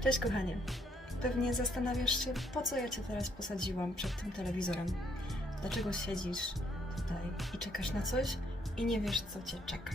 Cześć kochanie. Pewnie zastanawiasz się, po co ja cię teraz posadziłam przed tym telewizorem. Dlaczego siedzisz tutaj i czekasz na coś i nie wiesz, co cię czeka.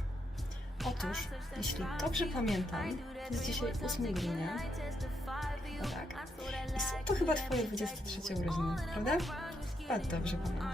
Otóż, jeśli dobrze pamiętam, jest dzisiaj 8 grudnia. No tak. I są to chyba twoje 23 urodziny, prawda? Chyba dobrze pamiętam.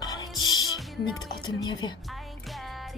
Ale ci, nikt o tym nie wie.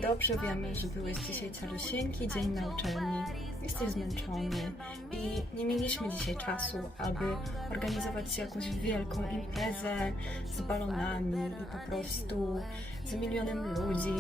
Dobrze wiemy, że byłeś dzisiaj calusieńki dzień na uczelni, jesteś zmęczony i nie mieliśmy dzisiaj czasu, aby organizować jakąś wielką imprezę z balonami i po prostu z milionem ludzi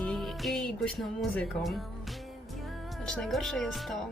i głośną muzyką. Lecz najgorsze jest to,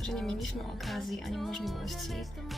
że nie mieliśmy okazji ani możliwości,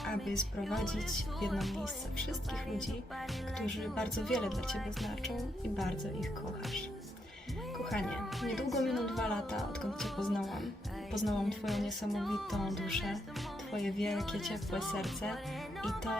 aby sprowadzić w jedno miejsce wszystkich ludzi, którzy bardzo wiele dla Ciebie znaczą i bardzo ich kochasz. Kochanie, niedługo miną dwa lata, odkąd Cię poznałam. Poznałam Twoją niesamowitą duszę, Twoje wielkie, ciepłe serce i to,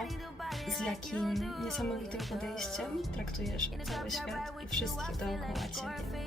z jakim niesamowitym podejściem traktujesz cały świat i wszystkich dookoła Ciebie.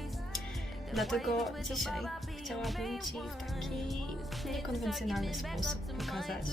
Dlatego dzisiaj chciałabym Ci w taki niekonwencjonalny sposób pokazać,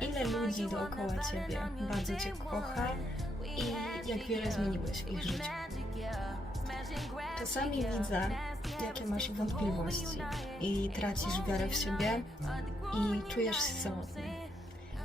ile ludzi dookoła Ciebie bardzo Cię kocha i jak wiele zmieniłeś w ich życiu. Czasami widzę, jakie masz wątpliwości i tracisz wiarę w siebie i czujesz się samotny.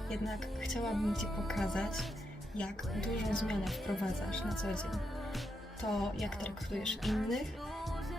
Jednak chciałabym Ci pokazać, jak dużą zmianę wprowadzasz na co dzień. To, jak traktujesz innych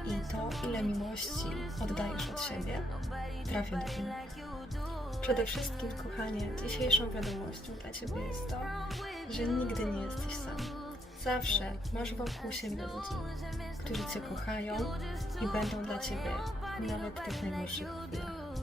i to, ile miłości oddajesz od siebie, trafia do innych. Przede wszystkim, kochanie, dzisiejszą wiadomością dla Ciebie jest to, że nigdy nie jesteś sam. Zawsze masz wokół siebie ludzi, którzy Cię kochają i będą dla Ciebie nawet w tych najgorszych chwilach.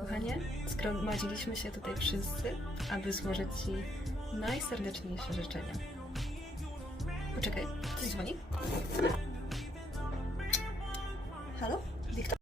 Kochanie, zgromadziliśmy się tutaj wszyscy, aby złożyć Ci najserdeczniejsze życzenia. Poczekaj, ktoś dzwoni? Halo? Wiktor?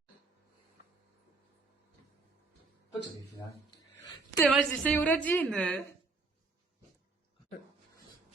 Poczekaj chwilę. Ty masz dzisiaj urodziny.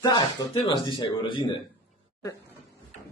Tak, to ty masz dzisiaj urodziny.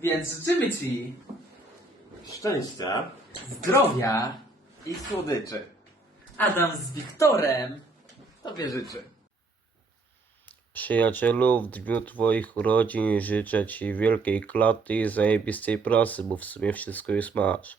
Więc życzymy ci Szczęścia. zdrowia I słodyczy. Adam z Wiktorem tobie życzy. Przyjacielu, w dniu Twoich urodzin życzę Ci wielkiej klaty i zajebistej pracy, bo w sumie wszystko już masz.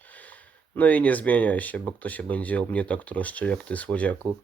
No i nie zmieniaj się, bo kto się będzie o mnie tak troszczył jak Ty, słodziaku.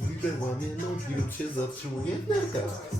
Zwykle łamie nogi lub się zatrzymuje w nerkach.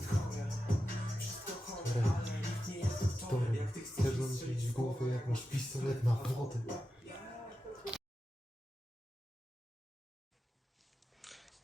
Tory, chcesz zrobić w głowę jak masz pistolet na wodę.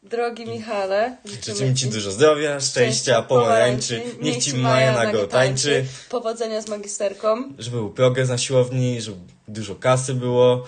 Drogi Michale, Życzymy Ci dużo zdrowia, szczęścia, pomarańczy, niech Ci Maja nago tańczy, Powodzenia z magisterką. żeby był progres na siłowni, żeby dużo kasy było.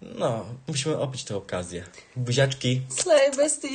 No, musimy opić tę okazję. Buziaczki. Slay bestie!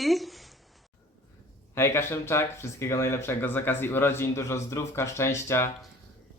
Hejka Szymczak, wszystkiego najlepszego z okazji urodzin, dużo zdrówka, szczęścia.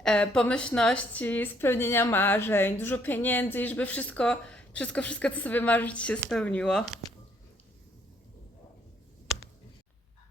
E, pomyślności, spełnienia marzeń, dużo pieniędzy i żeby wszystko, wszystko, wszystko co sobie marzysz ci się spełniło.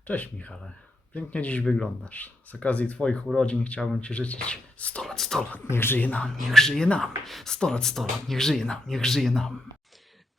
Cześć Michale, pięknie dziś wyglądasz. Z okazji Twoich urodzin chciałbym Ci życzyć 100 lat, 100 lat, niech żyje nam, niech żyje nam. 100 lat, 100 lat, niech żyje nam, niech żyje nam.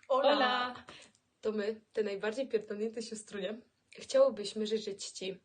Ola! To my, te najbardziej pierdolnięte siostrunie, chciałybyśmy życzyć Ci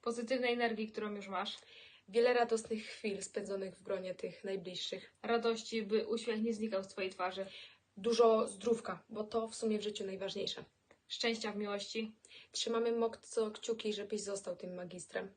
pozytywnej energii, którą już masz, wiele radosnych chwil spędzonych w gronie tych najbliższych, radości, by uśmiech nie znikał z Twojej twarzy, dużo zdrówka, bo to w sumie w życiu najważniejsze. Szczęścia w miłości, Trzymamy mocno kciuki, żebyś został tym magistrem.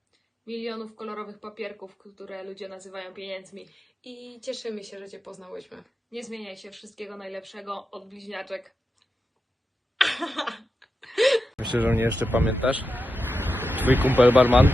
milionów kolorowych papierków, które ludzie nazywają pieniędzmi. I cieszymy się, że Cię poznałyśmy. Nie zmieniaj się, wszystkiego najlepszego od bliźniaczek. Myślę, że mnie jeszcze pamiętasz. Twój kumpel barman.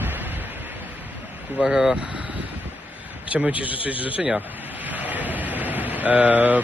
Uwaga. Chciałbym Ci życzyć życzenia. Eee,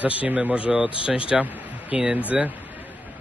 zacznijmy może od szczęścia, pieniędzy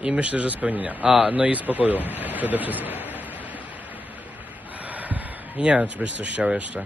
i myślę, że spełnienia. A, no i spokoju przede wszystkim. I nie wiem, czy byś coś chciał jeszcze.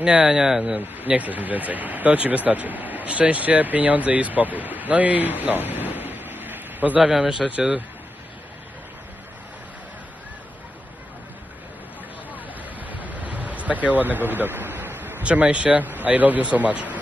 Nie, nie, nie, nie chcesz nic więcej. To ci wystarczy. Szczęście, pieniądze i spokój. No i no. Pozdrawiam jeszcze cię. Z takiego ładnego widoku. Trzymaj się. I love you so much.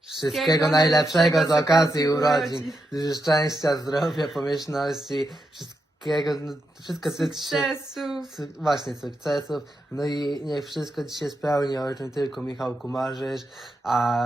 Wszystkiego najlepszego z okazji urodzin. Dużo szczęścia, zdrowia, pomyślności, wszystkiego, no, wszystko co ci się... Sukcesów. Su- Właśnie, sukcesów. No i niech wszystko ci się spełni, o czym tylko Michałku marzysz. A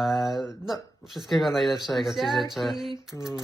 no, wszystkiego najlepszego ci życzę. Mm.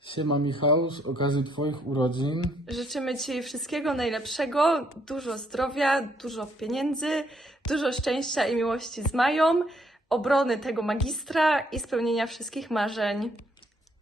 Siema Michał, z okazji twoich urodzin Życzymy Ci wszystkiego najlepszego, dużo zdrowia, dużo pieniędzy, dużo szczęścia i miłości z Mają, obrony tego magistra i spełnienia wszystkich marzeń.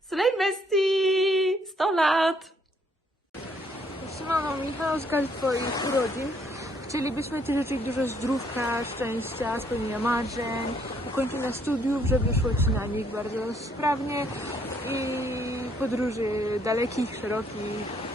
Slay Bestie! 100 lat! Siemano Michał, z okazji Twoich urodzin chcielibyśmy Ci życzyć dużo zdrówka, szczęścia, spełnienia marzeń, ukończenia studiów, żeby szło Ci na nich bardzo sprawnie i podróży dalekich, szerokich.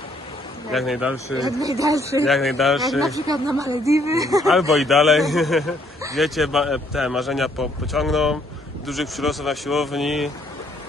Jak najdalszy, Jak najdalszych. jak najdalszy, Jak na przykład na Malediwy. albo i dalej. Wiecie, te marzenia pociągną, dużych przyrostów na siłowni.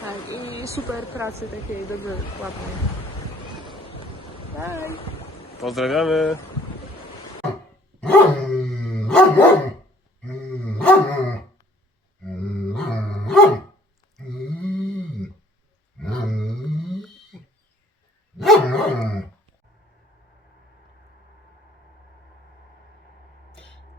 Tak, i super pracy takiej dobrze, ładnej. Bye! Pozdrawiamy.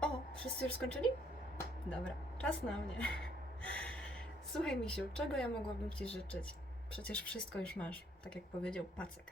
O, wszyscy już skończyli? Dobra, czas na mnie. Słuchaj, Misiu, czego ja mogłabym Ci życzyć? Przecież wszystko już masz, tak jak powiedział Pacek.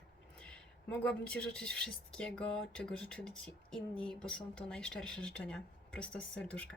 Mogłabym Ci życzyć wszystkiego, czego życzyli Ci inni, bo są to najszczersze życzenia, prosto z serduszka.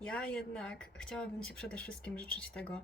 Ja jednak chciałabym Ci przede wszystkim życzyć tego,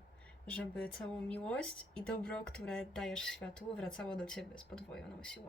żeby całą miłość i dobro, które dajesz światu, wracało do Ciebie z podwojoną siłą.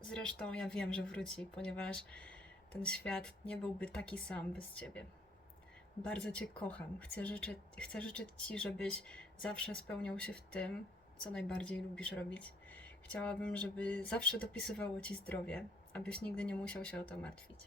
Zresztą ja wiem, że wróci, ponieważ ten świat nie byłby taki sam bez ciebie. Bardzo cię kocham. Chcę życzyć, chcę życzyć ci, żebyś zawsze spełniał się w tym, co najbardziej lubisz robić. Chciałabym, żeby zawsze dopisywało ci zdrowie, abyś nigdy nie musiał się o to martwić.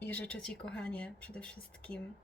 I życzę ci, kochanie, przede wszystkim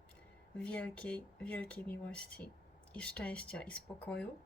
wielkiej, wielkiej miłości i szczęścia i spokoju,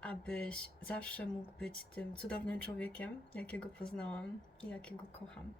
abyś zawsze mógł być tym cudownym człowiekiem, jakiego poznałam i jakiego kocham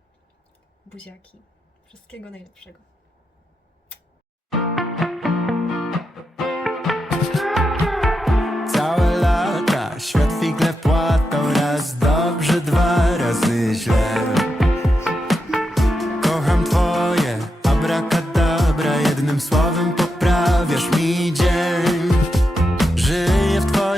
buziaki. Wszystkiego najlepszego.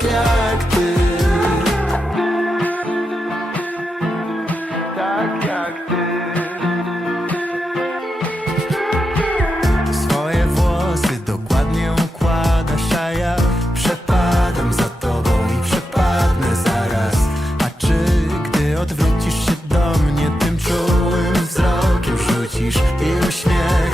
Yeah.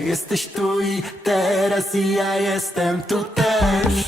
Jesteś tu i teraz i ja jestem tu też.